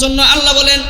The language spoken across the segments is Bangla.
জন্য আল্লাহ বলেন,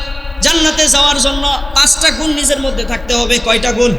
জান্নাতে যাওয়ার জন্য পাঁচটা গুণ নিজের মধ্যে থাকতে হবে। কয়টা গুণ?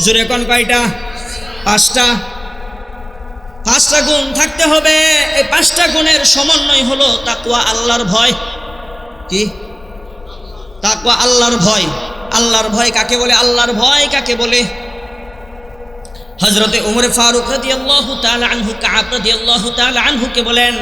জোরে কোন কয়টা? পাঁচটা। পাঁচটা গুণ থাকতে হবে। এই পাঁচটা গুণের সমন্বয় হলো তাকুয়া আল্লাহর ভয়। কি? তাকুয়া আল্লাহর ভয়। আল্লাহর ভয় কাকে বলে? আল্লাহর ভয় কাকে বলে? হজরতে উমরে ফারুক রাদিয়াল্লাহু তাআলা আনহু, কাব রাদিয়াল্লাহু তাআলা আনহুকে বলেন,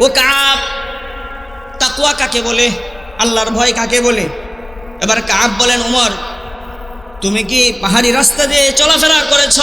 ও কাব তাকুয়া কাকে বলে? আল্লাহর ভয় কাকে বলে? এবার কাব বলেন, উমর, তুমি কি পাহাড়ি রাস্তা দিয়ে চলাফেরা করেছ?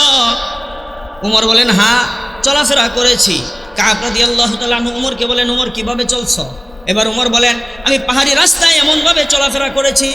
উমর বলেন হ্যাঁ চলাফেরা করেছি। কাব রাদি আল্লাহ উমরকে বলেন, উমর, কীভাবে চলছ? এবার উমর বলেন, আমি পাহাড়ি রাস্তায় এমনভাবে চলাফেরা করেছি,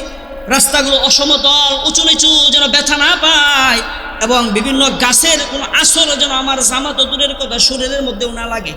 রাস্তাগুলো অসমতল উঁচু নিচু যেন ব্যথা না পায় এবং বিভিন্ন গাছের কোনো আসর যেন আমার জামাত দূরের কথা শরীরের মধ্যেও না লাগে।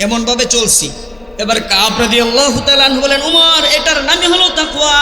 এমনভাবে চলছি। এবার কাপরাদি আল্লাহ বলেন, উমর, এটার নামই হলো তাকুয়া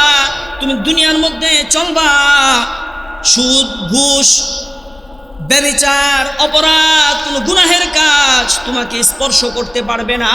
তুমি দুনিয়ার মধ্যে চলবা। সুদ, ঘুষ, ব্যবিচার, অপরাধ, কোনো গুনাহের কাজ তোমাকে স্পর্শ করতে পারবে না।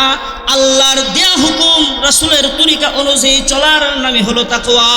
আল্লাহর দেয়া হুকুম, রাসূলের তরিকা অনুযায়ী চলার নামই হলো তাকুয়া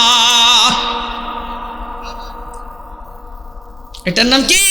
এটার নাম কি?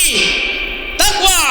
তাকুয়া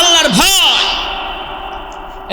আল্লাহর ভয়।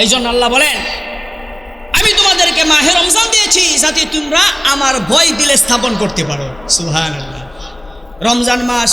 এই জন্য আল্লাহ বলেন তোমাদেরকে মাহে রমজান দিয়েছি, যাতে তোমরা আমার ভয় দিলে স্থাপন করতে পারো। সুহান রমজান মাস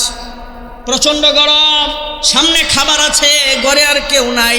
প্রচণ্ড গরম, সামনে খাবার আছে, ঘরে আর কেউ নাই,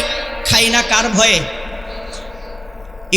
খাই না কার ভয়ে?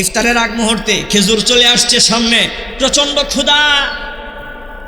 ইফতারের আগ মুহূর্তে খেজুর চলে আসছে সামনে, প্রচণ্ড ক্ষুধা।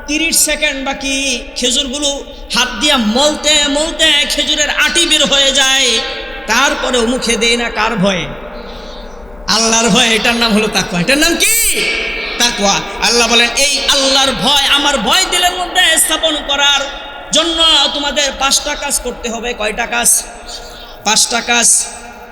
তিরিশ সেকেন্ড বাকি, খেজুরগুলো হাত দিয়া মলতে মলতে খেজুরের আটি বের হয়ে যায়, তারপরেও মুখে দেয় না কার ভয়ে? আল্লাহর ভয়, এটার নাম হলো তাকুয়া এটার নাম কি? তাকুয়া আল্লাহ বলেন, এই আল্লাহর ভয় আমার ভয় দিলের মধ্যে স্থাপন করার জন্য তোমাদের পাঁচটা কাজ করতে হবে। কয়টা কাজ? পাঁচটা কাজ।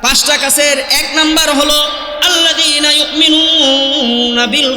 পাঁচটা কাজের এক নাম্বার হলো, আল্লাযীনা ইউমিনুনা বিল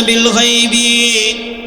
বিল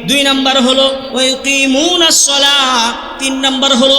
দুই নাম্বার হলো ওয়াকিমুনাস সালাহ তিন নম্বর হলো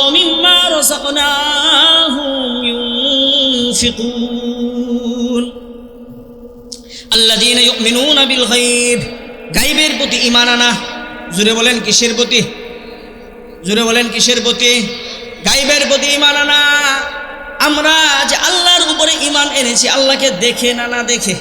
গায়বের প্রতি ঈমান আনা। বলেন, কিসের প্রতি? বলেন, কিসের প্রতি? গায়বের প্রতি ঈমান আনা। আমরা আল্লাহর উপরে ঈমান এনেছি, আল্লাহকে দেখে না না দেখে?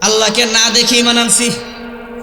আল্লাহকে না দেখে ঈমান আনছি?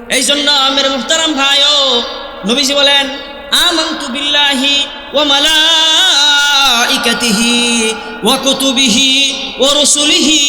এই জন্য আমের মুহতারাম ভাইও নবীজি বলেন আমান্তু বিল্লাহি ওয়া মালাইকাতিহি ওয়া কুতুবিহি ওয়া রুসুলিহি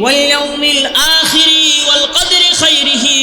ওয়াল ইয়াউমিল আখিরি ওয়াল কদরি খাইরিহি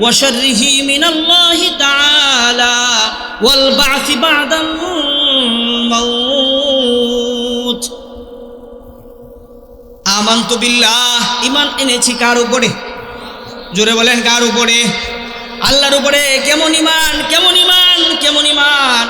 ওয়া শাররিহি মিনাল্লাহি তাআলা ওয়াল বা'থি বা'দাল মাউত। আমান্তু বিল্লাহ, ঈমান এনেছি কার উপরে? জোরে বলেন কার উপরে? আল্লাহর উপরে কেমন ইমান কেমন ইমান কেমন ইমান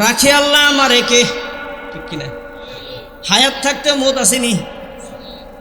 রাখে আল্লাহ আমার একে ঠিক কিনা? হায়াত থাকতে মত আসেনি।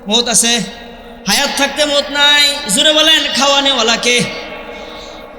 মত আছে। হায়াত থাকতে মত নাই। জোরে বলেন, খাওয়ানেওয়ালাকে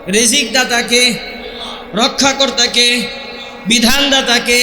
রিজিক দাতাকে রক্ষাকর্তাকে, বিধানদাতাকে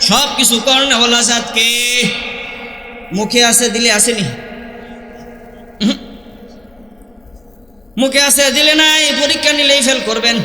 সব কিছু কর্ণওয়ালা জাতকে। মুখে আছে, দিলে আসেনি। মুখে আছে, দিলে নাই, পরীক্ষা নিলেই ফেল করবেন।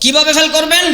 কীভাবে ফেল করবেন?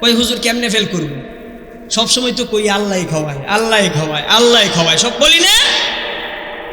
কই, হুজুর কেমনে ফেল করব? সবসময় তো কই আল্লাহ খাওয়ায় আল্লাহ খাওয়ায় আল্লাহ খাওয়ায়, সব বলি না?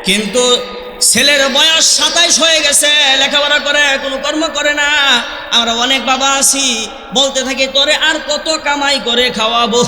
কিন্তু ছেলের বয়স সাতাইশ হয়ে গেছে, লেখাপড়া করে, কোনো কর্ম করে না। আমরা অনেক বাবা আছি, বলতে থাকি, তোরে আর কত কামাই করে খাওয়াবো?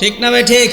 ঠিক না ভাই ঠিক?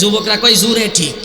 যুবকরা কয়, জুরে ঠিক।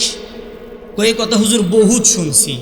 কই কথা হুজুর বহুত শুনছি।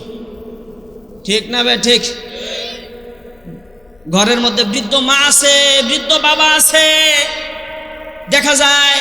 ঠিক না ভাই ঠিক? ঘরের মধ্যে বৃদ্ধ মা আছে, বৃদ্ধ বাবা আছে। দেখা যায়,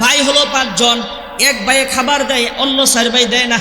ভাই হলো পাঁচজন, এক ভাইয়ে খাবার দেয়, অন্য চার ভাই দেয় না।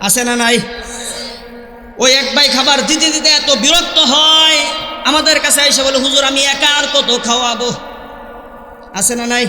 আছে না নাই? ওই এক ভাই খাবার দিতে দিতে এত বিরক্ত হয়। আমাদের কাছে এসে বলে, হুজুর, আমি একা আর কত খাওয়াবো? আছে না নাই?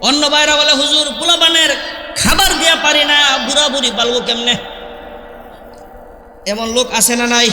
অন্য ভাইরা বলে, হুজুর পোলাবানের খাবার দেওয়া পারি না বুড়া বুড়ি পালবো কেমনে? এমন লোক আছে না নাই?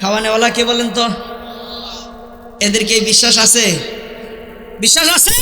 খাওয়ানেওয়ালা কে বলেন তো? এদেরকে বিশ্বাস আছে? বিশ্বাস আছে?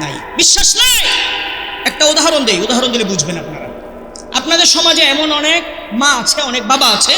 নাই। বিশ্বাস নাই? একটা উদাহরণ দেই, উদাহরণ দিলে বুঝবেন আপনারা। আপনাদের সমাজে এমন অনেক মা আছে, অনেক বাবা আছে,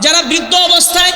যারা বৃদ্ধ অবস্থায়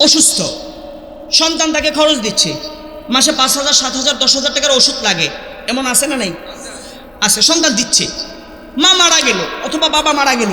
অসুস্থ। সন্তান তাকে খরচ দিচ্ছে। মাসে পাঁচ হাজার, সাত হাজার, দশ হাজার টাকার ওষুধ লাগে। এমন আছে না নাই? আছে, সন্তান দিচ্ছে। মা মারা গেল, অথবা বাবা মারা গেল।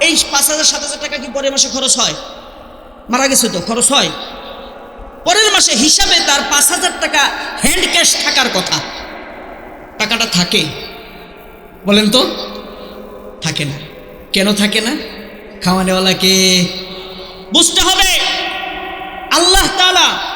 এই পাঁচ হাজার, সাত হাজার টাকা কি পরের মাসে খরচ হয়? মারা গেছে তো, খরচ হয়। পরের মাসে হিসাবে তার পাঁচ হাজার টাকা হ্যান্ড ক্যাশ থাকার কথা। টাকাটা থাকে। বলেন তো? থাকে না। কেন থাকে না? খাওয়ানেওয়ালাকে বুঝতে হবে। আল্লাহ তালা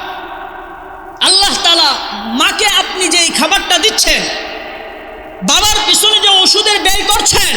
আল্লাহ তালা মাকে আপনি যে এই খাবারটা দিচ্ছেন, বাবার পিছনে যে ওষুধের ব্যয় করছেন,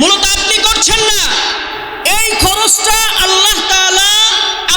মূলত আপনি করছেন না। এই খরচটা আল্লাহ তাআলা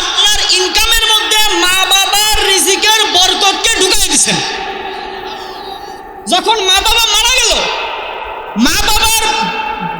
আপনার ইনকামের মধ্যে মা বাবার রিজিকের বরকতকে ঢুকাই দিচ্ছেন যখন মা বাবা মারা গেল মা বাবার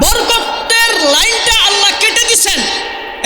বরকতের লাইনটা আল্লাহ কেটে দিচ্ছেন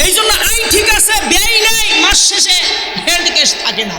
এই জন্য আই ঠিক আছে, ব্যয় নাই, মাস শেষে হেড ক্যাশ থাকে না।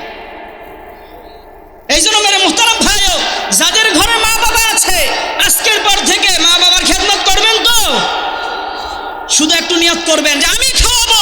শুধু একটু নিয়ত করবেন যে আমি খাওয়াবো।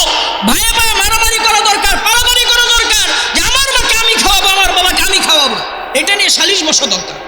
ভাইয়া ভাইয়া মারামারি করা দরকার, পারামারি করা দরকার। যে আমার মাকে আমি খাওয়াবো, আমার বাবাকে আমি খাওয়াবো। এটা নিয়ে সালিশ বসা দরকার।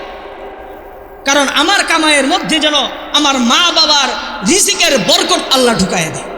কারণ আমার কামাইয়ের মধ্যে যেন আমার মা বাবার রিজিকের বরকত আল্লাহ ঢুকায় দেয়।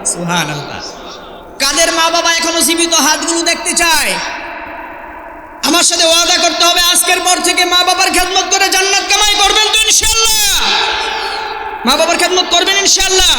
কাদের মা বাবা এখনও জীবিত, হাতগুলো দেখতে চায়? আমার সাথে ওয়াদা করতে হবে, আজকের পর থেকে মা বাবার খেদমত করে জান্নাত কামাই করবেন তো ইনশাল্লাহ মা বাবার খেদমত করবেন ইনশাল্লাহ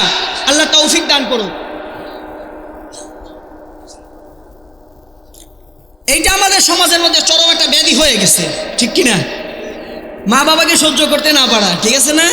আল্লাহ তৌফিক দান করুন এইটা আমাদের সমাজের মধ্যে চরম একটা ব্যাধি হয়ে গেছে, ঠিক কি না মা বাবাকে সহ্য করতে না পারা, ঠিক আছে না?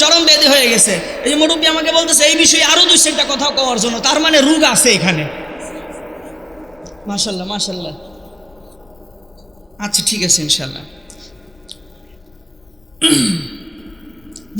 চরম ব্যাধি হয়ে গেছে। এই যে মুরব্বী আমাকে বলতেছে, এই বিষয়ে আরও দুই চারটা কথা কওয়ার জন্য, তার মানে রোগ আছে এখানে। মাশাল্লাহ মাশাল্লাহ আচ্ছা ঠিক আছে ইনশাল্লাহ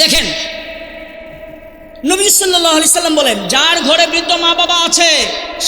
দেখেন নবী সাল্লাহ সাল্লাম বলেন, যার ঘরে বৃদ্ধ মা বাবা আছে,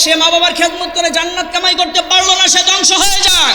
সে মা বাবার খেদমত করে জান্নাত কামাই করতে পারল না, সে ধ্বংস হয়ে যাক।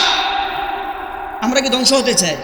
আমরা কি ধ্বংস হতে চাই?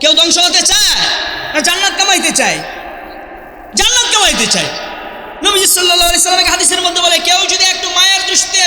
কেউ ধ্বংস হতে চায়? না, জান্নাত কামাইতে চায়? জান্নাত কামাইতে চায়। নবী সাল্লাহ আলি হাদিসের মধ্যে বলে, কেউ যদি একটু মায়ের দৃষ্টিতে,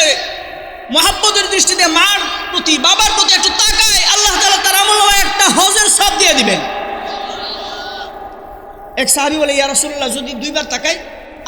মহাব্বতের দৃষ্টিতে মার প্রতি, বাবার প্রতি একটু তাকায়, আল্লাহ তালা তার আমল একটা হজের সব দিয়ে দিবেন। এক সাহাবি বলে ইয়া রাসূলুল্লাহ যদি দুইবার তাকাই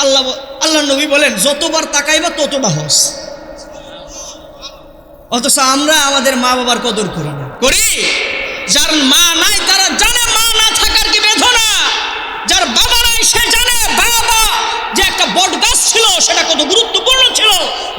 আল্লাহ আল্লাহ নবী বলেন যতবার তাকাইবা ততটা হজ অথচ আমরা আমাদের মা বাবার কদর করি না। করি? যার মা নাই তারা জানে মা না থাকার কি বেদনা। যার বাবা নাই সে জানে বাবা যে একটা বট গাছ ছিল সেটা কত গুরুত্বপূর্ণ ছিল।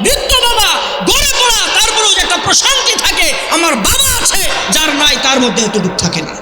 বৃদ্ধ বাবা গড়ে পড়া তারপরেও যে একটা প্রশান্তি থাকে আমার বাবা আছে যার নাই তার মধ্যে এতটুকু থাকে না।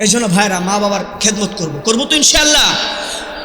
এই জন্য ভাইরা মা বাবার খেদমত করব। করব তো ইনশাল্লাহ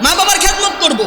মা বাবার খেদমত করব।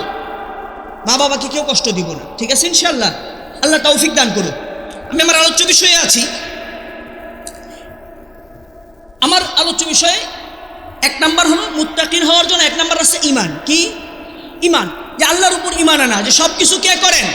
মা বাবাকে কেউ কষ্ট দিব না। ঠিক আছে ইনশাল্লাহ আল্লাহ তৌফিক দান করুক। আমি আমার আলোচ্য বিষয়ে আছি। আমার আলোচ্য বিষয়ে এক নাম্বার হলো মুত্তাকিন হওয়ার জন্য এক নাম্বার আছে ইমান কি? ইমান যে আল্লাহর উপর ইমান আনা। যে সব কিছু কে করেন?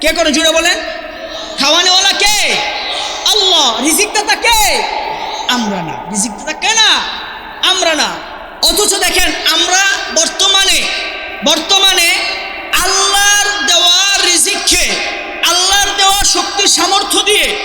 কে করেন জুড়ে বলেন। খাওয়ানেওয়ালা কে? আল্লাহ। রিজিকদাতা কে? আমরা না। রিজিকদাতা কে না। আমরা না। অথচ দেখেন, আমরা বর্তমানে বর্তমানে আল্লাহর দেওয়া রিজিককে, আল্লাহর দেওয়া শক্তি সামর্থ্য দিয়ে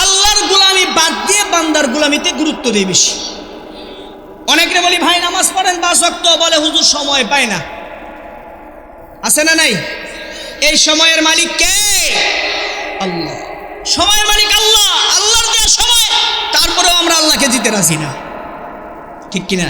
আল্লাহর গুলামি বাদ দিয়ে বান্দার গুলামিতে গুরুত্ব দেয় বেশি। অনেকে বলি, ভাই, নামাজ পড়েন বা শক্ত বলে, হুজুর, সময় পায় না। আছে না নাই? এই সময়ের মালিক কে? আল্লাহ। সময়ের মালিক আল্লাহ। আল্লাহর দেওয়া সময় তারপরেও আমরা আল্লাহকে দিতে রাজি না। ঠিক কিনা?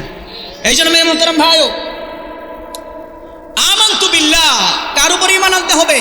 এই জন্য মেয়ে মোহতারাম ভাইও, আমান্তু বিল্লাহ, কার উপর ইমান আনতে হবে?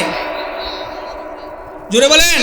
জোরে বলেন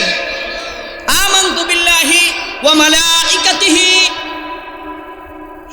বিল্লাহি ওয়া মালাইকাতিহি।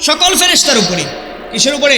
সকল ফেরেশতার উপরে। কিসের উপরে?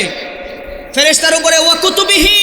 ফেরেশতার উপরে, ওয়া কুতুবিহি।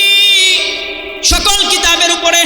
সকল কিতাবের উপরে।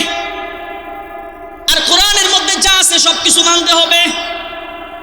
আর কোরআনের মধ্যে যা আছে সব কিছু মানতে হবে।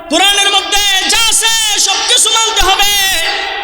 কোরআনের মধ্যে আছে সব কিছু মানতে হবে।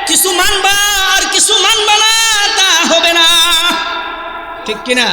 কিছু মানবা আর কিছু মানবা না, তা হবে না। ঠিক কিনা?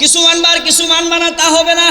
কিছু মানবার কিছু মানবা না, তা হবে না।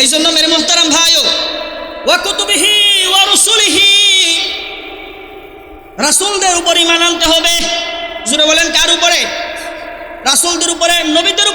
এই জন্য মেরে মোহতারাম ভাইও, ওয়া কুতুবিহি ওয়া রুসুলিহি, রাসূলদের উপর ঈমান আনতে হবে। জুড়ে বলেন কার উপরে? রাসূলদের উপরে, নবীদের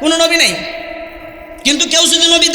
কোনো নবী নেই। কিন্তু কেউ যদি নবী